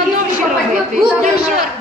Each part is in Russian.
довше робити. Букви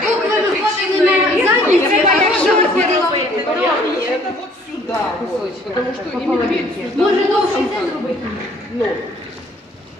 букви виходили на треба якщо виходила. Это вот сюда, вот, потому что именно Може довше це зробити? ну,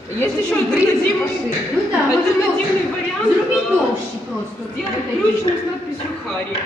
есть еще альтернативный, Ну так, може довше. альтернативный вариант. Зробіть э, довше просто. Сделать ключник с надписью Харри.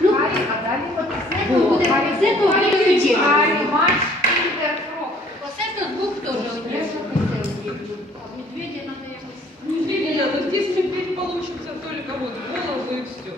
Ну, буде, буде Оце Здесь медведь получится только вот голову и все.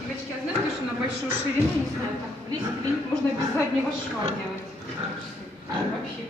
Девочки, а знаете, что на большую ширину, не знаю, так, весь клин можно без заднего шва делать. Вообще.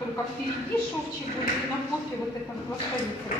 Только впереди шовчик, вот и на кофе вот это пластовица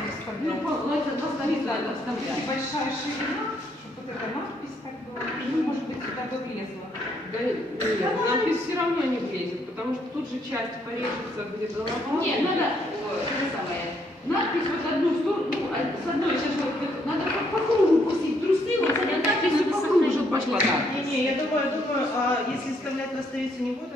Ну, представляет. это Обязательно, если большая ширина, чтобы вот эта надпись так была, ну, может быть, сюда бы влезла. Да нет, надпись все равно не влезет, потому что тут же часть порежется, где голова. Нет, надо э, это самое. Надпись вот одну сторону, ну, а с одной сейчас вот, вот надо по, по кругу пустить трусы, вот а надпись по кругу, чтобы пошла надпись. Не-не, я думаю, думаю, а если вставлять на страницу не буду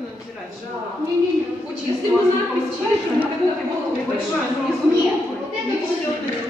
натирать? Да. Ні-ні-ні. Очень Если мы надпись пишем, на кофе голову большая, внизу Ні, кофе. от це буде.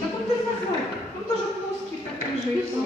Так вот это назвать. Он тоже плоский такой же. и всё.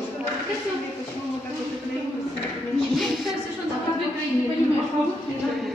Почему мы так вот оклеились? Мені кажеться, що це в Україні. Понимаєш,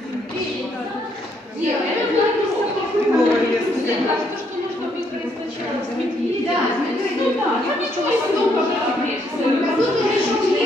нет, это надпись Мне кажется, что нужно выбрать сначала с медведем. Да, с медведем. Ну да, ну ничего, если дома прикрепится. Тут уже що є,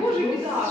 Боже, да,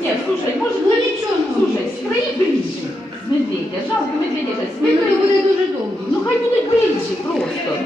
Нет, слушай, может, Ну нічого, ну. слушай, спрей ближе з медведя, жалко медведя же Ну, спрей. це буде дуже довго. Ну хай буде ближе просто,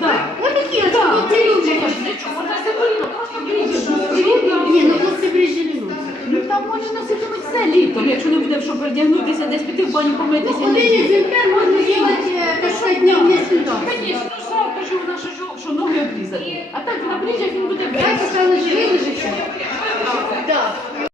там може носити хоч все літо, якщо не буде, щоб передягнутися, десь піти в баню помитися. Ну, коли є зімка, можна їхати кашка дня в місті. Звісно, завтра, що вона що, що ноги обрізали. А так на плечах він буде брати. Я казала, що вилежить.